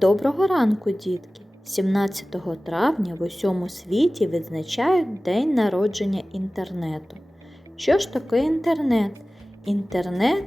Доброго ранку, дітки! 17 травня в усьому світі відзначають День народження інтернету. Що ж таке інтернет? Інтернет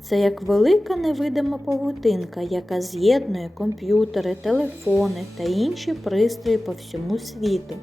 це як велика невидима павутинка, яка з'єднує комп'ютери, телефони та інші пристрої по всьому світу.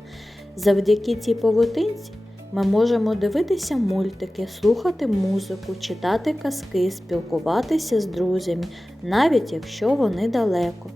Завдяки цій павутинці ми можемо дивитися мультики, слухати музику, читати казки, спілкуватися з друзями, навіть якщо вони далеко.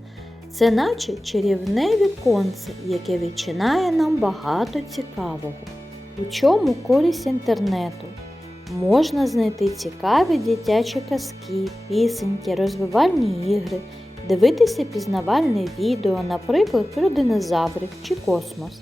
Це наче чарівне віконце, яке відчинає нам багато цікавого. У чому користь інтернету? Можна знайти цікаві дитячі казки, пісеньки, розвивальні ігри, дивитися пізнавальне відео, наприклад, про динозаврів чи космос,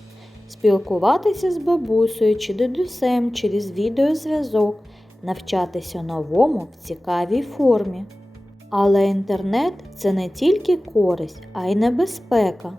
спілкуватися з бабусею чи дідусем через відеозв'язок, навчатися новому в цікавій формі. Але інтернет це не тільки користь, а й небезпека.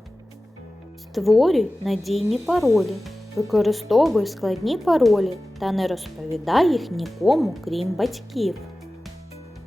Створюй надійні паролі, використовуй складні паролі та не розповідай їх нікому, крім батьків.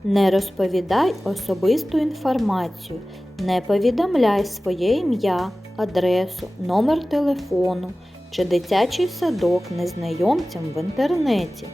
Не розповідай особисту інформацію, не повідомляй своє ім'я, адресу, номер телефону чи дитячий садок незнайомцям в інтернеті.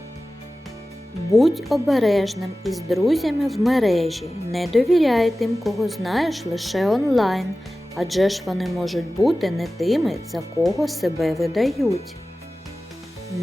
Будь обережним із друзями в мережі, не довіряй тим, кого знаєш лише онлайн, адже ж вони можуть бути не тими, за кого себе видають.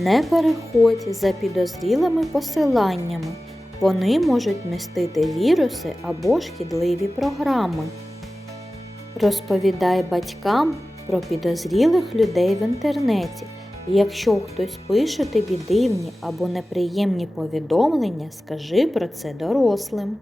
Не переходь за підозрілими посиланнями, вони можуть містити віруси або шкідливі програми. Розповідай батькам про підозрілих людей в інтернеті. Якщо хтось пише тобі дивні або неприємні повідомлення, скажи про це дорослим.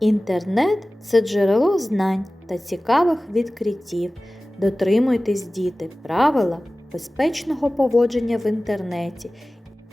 Інтернет це джерело знань та цікавих відкриттів. Дотримуйтесь, діти, правила безпечного поводження в інтернеті.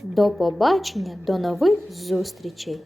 До побачення, до нових зустрічей!